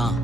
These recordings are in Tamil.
நான்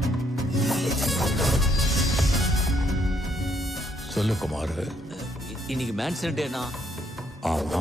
சொல்லு குமார். இன்னைக்கு மேன்சன் டேண்ணா ஆமா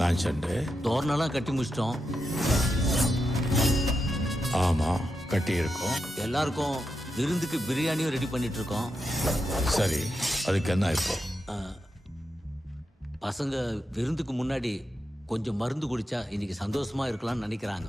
மேன்ஷன் டே தோரணெல்லாம் கட்டி முடிச்சிட்டோம். ஆமா கட்டி இருக்கோம் எல்லாருக்கும் விருந்துக்கு பிரியாணியும் ரெடி பண்ணிட்டு இருக்கோம் சரி அதுக்கு என்ன இப்போ? பசங்க விருந்துக்கு முன்னாடி கொஞ்சம் மருந்து குடிச்சா இன்னைக்கு சந்தோஷமா இருக்கலாம்னு நினைக்கிறாங்க.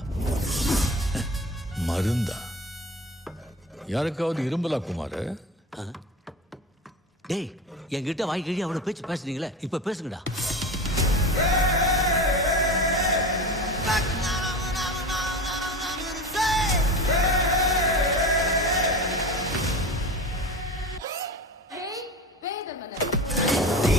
மருந்தா? யாருக்காவது இரும்பலா குமார்? டேய் என்கிட்ட வாய் கழி அவனை பேச்சு பேசுனீங்களே இப்போ பேசுங்கடா.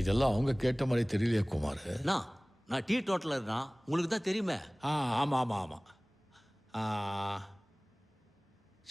இதெல்லாம் அவங்க கேட்ட மாதிரி தெரியலையே குமார். நான் நான் டீ டோட்டலர் தான் உங்களுக்கு தான் தெரியுமே. ஆ ஆமாம் ஆமாம் ஆமாம்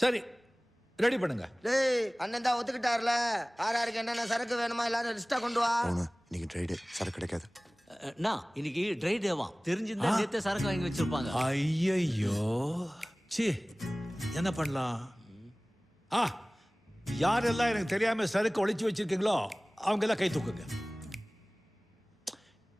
சரி ரெடி பண்ணுங்க. டேய் அண்ணன் தான் ஒத்துக்கிட்டார்ல. ஆறாருக்கு என்னென்ன சரக்கு வேணுமா எல்லாரும் லிஸ்டா கொண்டு வா. இன்னைக்கு ட்ரைடு சரக்கு கிடைக்காது. நான் இன்னைக்கு ட்ரை டேவாம் தெரிஞ்சிருந்தா நேத்தே சரக்கு வாங்கி வச்சிருப்பாங்க. ஐயையோ. சி என்ன பண்ணலாம்? ஆ யாரெல்லாம் எனக்கு தெரியாம சரக்கு ஒளிச்சு வச்சிருக்கீங்களோ அவங்க எல்லாம் கை தூக்குங்க.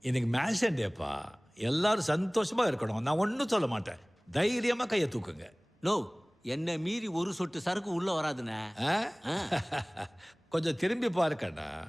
இன்னைக்கு மேன்ஷன் டேப்பா. எல்லாரும் சந்தோஷமா இருக்கணும். நான் ஒன்றும் சொல்ல மாட்டேன். தைரியமா கையை தூக்குங்க. நோ என்னை மீறி ஒரு சொட்டு சரக்கு உள்ள வராதுண்ணே. கொஞ்சம் திரும்பி பாருக்கண்ணா.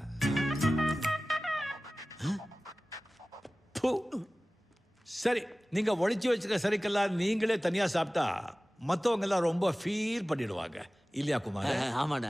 சரி நீங்க ஒளிச்சு வச்சுக்க சரிக்கெல்லாம் நீங்களே தனியா சாப்பிட்டா மத்தவங்க எல்லாம் ரொம்ப ஃபீல் பண்ணிடுவாங்க. இல்லையா குமார்? ஆமாண்ணே.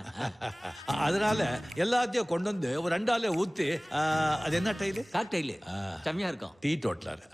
அதனால எல்லாத்தையும் கொண்டு வந்து ஒரு ரெண்டாலே ஊத்தி ஆ, அது என்ன டைலு காக்டைலு செம்மையா இருக்கும். டீ டோட்டலர்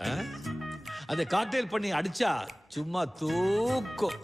அதை காக்டெயில் பண்ணி அடிச்சா சும்மா தூக்கும்?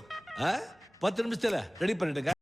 பத்து நிமிஷத்துல ரெடி பண்ணிடுங்க.